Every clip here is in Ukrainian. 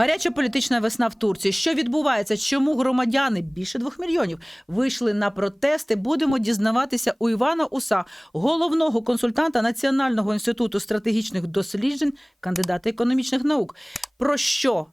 Гаряча політична весна в Турції. Що відбувається? Чому громадяни більше двох мільйонів вийшли на протести? Будемо дізнаватися у Івана Уса, головного консультанта Національного інституту стратегічних досліджень, кандидата економічних наук. Про що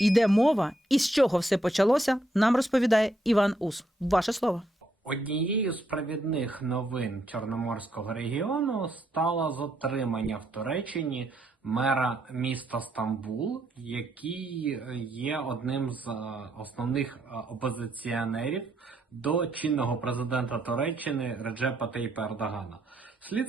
йде мова і з чого все почалося? Нам розповідає Іван Ус. Ваше слово. Однією з провідних новин Чорноморського регіону стало затримання в Туреччині мера міста Стамбул, який є одним з е, основних е, опозиціонерів до чинного президента Туреччини Реджепа Тейпа Ердогана. Слід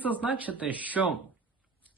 зазначити, що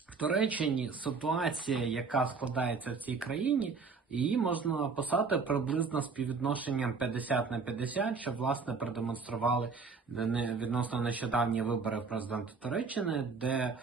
в Туреччині ситуація, яка складається в цій країні, її можна писати приблизно співвідношенням 50 на 50, що власне продемонстрували відносно нещодавні вибори президента Туреччини, де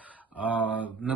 не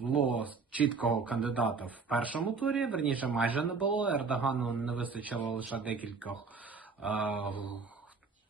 було чіткого кандидата в першому турі, верніше майже не було. Ердогану не вистачило лише декількох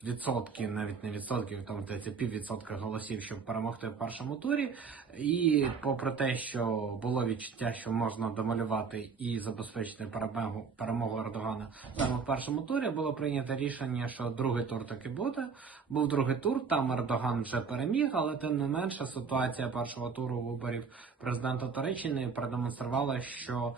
відсотки, навіть не відсотків, там здається піввідсотка голосів, щоб перемогти в першому турі. І попри те, що було відчуття, що можна домалювати і забезпечити перемогу перемогу Ердогана саме в першому турі, було прийнято рішення, що другий тур таки буде. Був другий тур, там Ердоган вже переміг, але тим не менше ситуація першого туру виборів президента Туреччини продемонструвала, що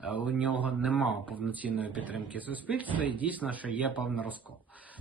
е, у нього немає повноцінної підтримки суспільства, і дійсно, що є певний розкол.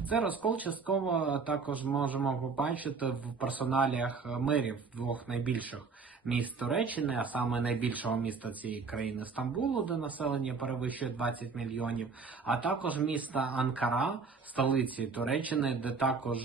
Це розкол частково також можемо побачити в персоналіях е, мерів двох найбільших міст Туреччини, а саме найбільшого міста цієї країни Стамбулу, де населення перевищує 20 мільйонів, а також міста Анкара, столиці Туреччини, де також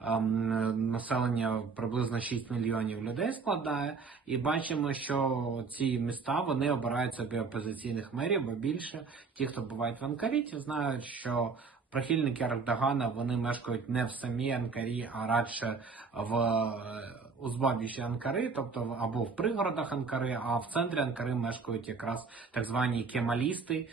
населення приблизно 6 мільйонів людей складає. І бачимо, що ці міста вони обирають собі опозиційних мерів, бо більше ті, хто бувають в Анкарі, знають, що прихильники Ердогана вони мешкають не в самій Анкарі, а радше в е, Анкари, тобто або в пригородах Анкари, а в центрі Анкари мешкають якраз так звані кемалісти,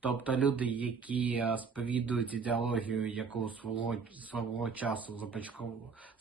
тобто люди, які е, сповідують ідеологію, яку свого свого часу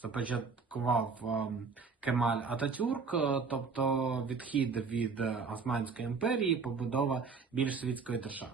започаткував, ем, Кемаль Ататюрк, е, тобто відхід від е, Османської імперії, побудова більш світської держави.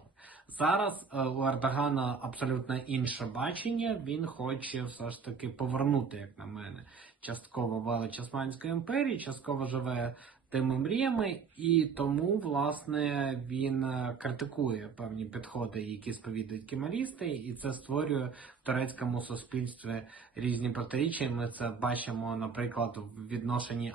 Зараз е, у Ердогана абсолютно інше бачення. Він хоче все ж таки повернути, як на мене, частково велич Османської імперії, частково живе тими мріями, і тому, власне, він е, критикує певні підходи, які сповідують кемалісти, і це створює турецькому суспільстві різні протиріччя. Ми це бачимо, наприклад, в відношенні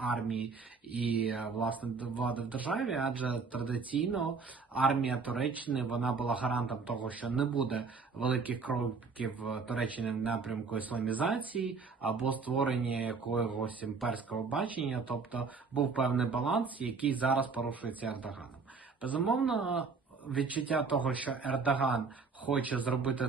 армії і е, власне влади в державі, адже традиційно армія Туреччини вона була гарантом того, що не буде великих кроків Туреччини в напрямку ісламізації або створення якогось імперського бачення, тобто був певний баланс, який зараз порушується Ердоганом. Безумовно, відчуття того, що Ердоган хоче зробити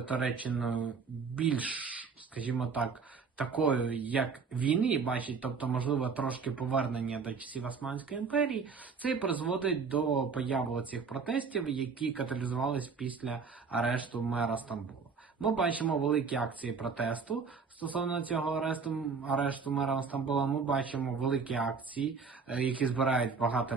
Туреччину більш, скажімо так, такою, як війни, і бачить, тобто, можливо, трошки повернення до часів Османської імперії, це і призводить до появи цих протестів, які каталізувались після арешту мера Стамбула. Ми бачимо великі акції протесту стосовно цього арешту, арешту мера Стамбула. Ми бачимо великі акції, е, які збирають багато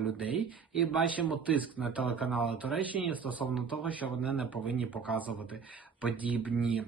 людей, і бачимо тиск на телеканали Туреччини стосовно того, що вони не повинні показувати подібні е,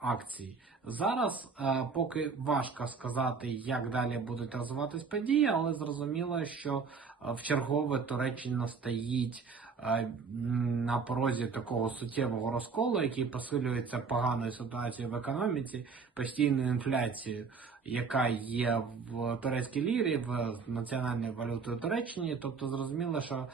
акції. Зараз е, поки важко сказати, як далі будуть розвиватись події, але зрозуміло, що е, в чергове Туреччина стоїть на порозі такого суттєвого розколу, який посилюється поганою ситуацією в економіці, постійною інфляцією, яка є в турецькій лірі, в національній валютою Туреччини. Тобто зрозуміло, що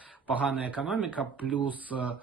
погана економіка плюс е,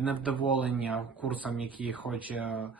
невдоволення курсом, який хоче, е,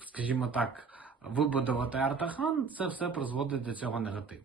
скажімо так, вибудувати Артахан, це все призводить до цього негативу.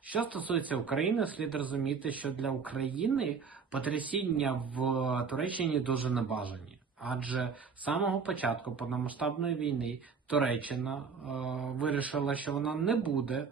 Що стосується України, слід розуміти, що для України потрясіння в Туреччині дуже небажані. Адже з самого початку повномасштабної війни Туреччина е, вирішила, що вона не буде е,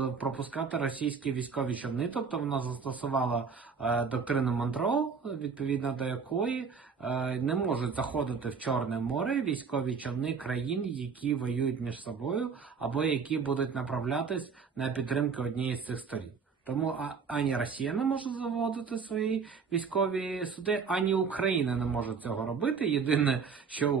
пропускати російські військові човни, тобто вона застосувала е, доктрину Монтро, відповідно до якої е, не можуть заходити в Чорне море військові човни країн, які воюють між собою, або які будуть направлятись на підтримку однієї з цих сторін. Тому ані Росія не може заводити свої військові суди, ані Україна не може цього робити. Єдине, що у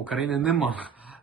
України нема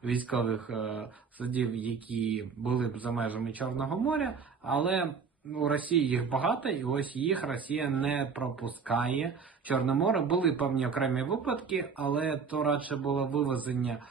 військових е, судів, які були б за межами Чорного моря, але у Росії їх багато, і ось їх Росія не пропускає Чорне море. Були певні окремі випадки, але то радше було вивезення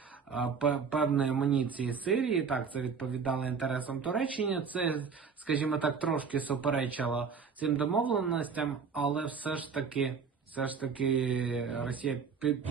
певної амуніції Сирії. Так, це відповідало інтересам Туреччини. Це, скажімо так, трошки суперечило цим домовленостям, але все ж таки, все ж таки, Росія пі-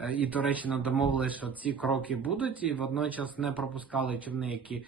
е, і Туреччина домовилися, що ці кроки будуть, і водночас не пропускали човни, які е,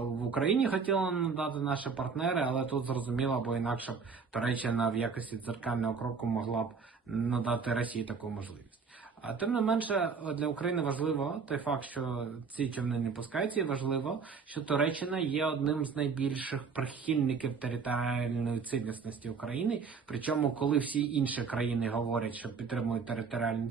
в Україні хотіли надати наші партнери, але тут зрозуміло, бо інакше б Туреччина в якості дзеркального кроку могла б надати Росії таку можливість. А тим не менше для України важливо той факт, що ці човни не пускаються, і важливо, що Туреччина є одним з найбільших прихильників територіальної цілісності України. Причому, коли всі інші країни говорять, що підтримують територіальну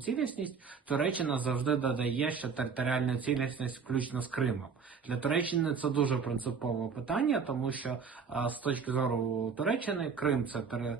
цілісність, Туреччина завжди додає, що територіальна цілісність включно з Кримом. Для Туреччини це дуже принципове питання, тому що з точки зору Туреччини Крим це е,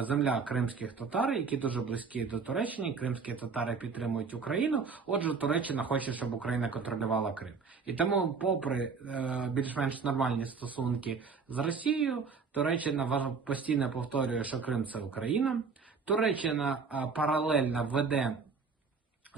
земля кримських татар, які дуже близькі до Туреччини. Кримські татари підтримують Україну. Отже, Туреччина хоче, щоб Україна контролювала Крим. І тому, попри е, більш-менш нормальні стосунки з Росією, Туреччина постійно повторює, що Крим це Україна. Туреччина е, паралельно веде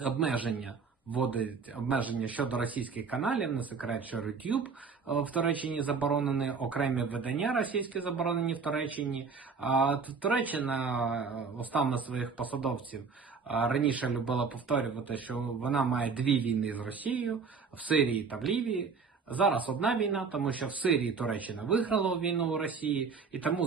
обмеження. Вводить обмеження щодо російських каналів, не секрет, що YouTube е, в Туреччині заборонені, окремі видання російські заборонені в Туреччині. А Туреччина е, устами своїх посадовців е, раніше любила повторювати, що вона має дві війни з Росією в Сирії та в Лівії. Зараз одна війна, тому що в Сирії Туреччина виграла війну у Росії, і тому,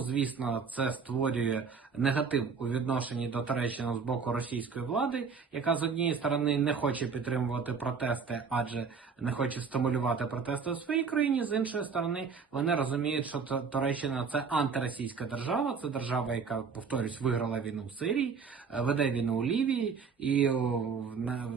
звісно, це створює негатив у відношенні до Туреччини з боку російської влади, яка з однієї сторони не хоче підтримувати протести, адже не хоче стимулювати протести у своїй країні. З іншої сторони, вони розуміють, що Ту- Туреччина це антиросійська держава, це держава, яка повторюсь, виграла війну в Сирії, е, веде війну у Лівії, і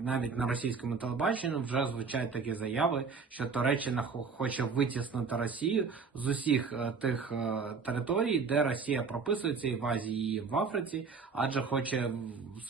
навіть на російському телебаченні вже звучать такі заяви, що Туреччина хо- хоче витіснити Росію з усіх е, тих е, територій, де Росія прописується, і в Азії, і в Африці, адже хоче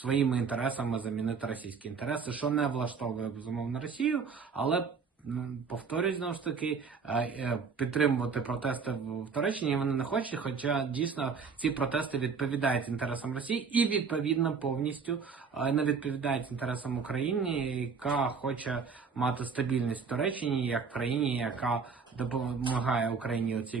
своїми інтересами замінити російські інтереси, що не влаштовує безумовно Росію, але. Ну, Повторюсь знову ж таки, е, е, підтримувати протести в Туреччині вони не хочуть, хоча дійсно ці протести відповідають інтересам Росії і відповідно повністю е, не відповідають інтересам України, яка хоче мати стабільність в Туреччині як країні, яка допомагає Україні у цій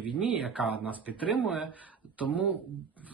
війні, яка нас підтримує. Тому,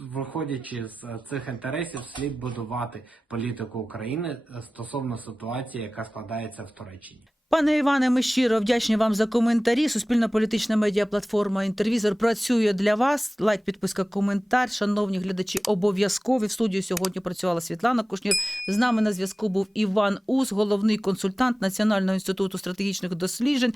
виходячи з цих інтересів, слід будувати політику України е, стосовно ситуації, яка складається в Туреччині. Пане Іване, ми щиро вдячні вам за коментарі. Суспільна політична медіаплатформа Інтервізор працює для вас. Лайк, підписка, коментар. Шановні глядачі, обов'язкові. В студію сьогодні працювала Світлана Кушнір. З нами на зв'язку був Іван Ус, головний консультант Національного інституту стратегічних досліджень,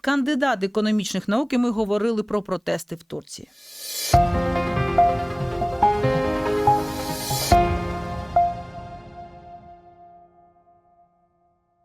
кандидат економічних наук. І ми говорили про протести в Турції.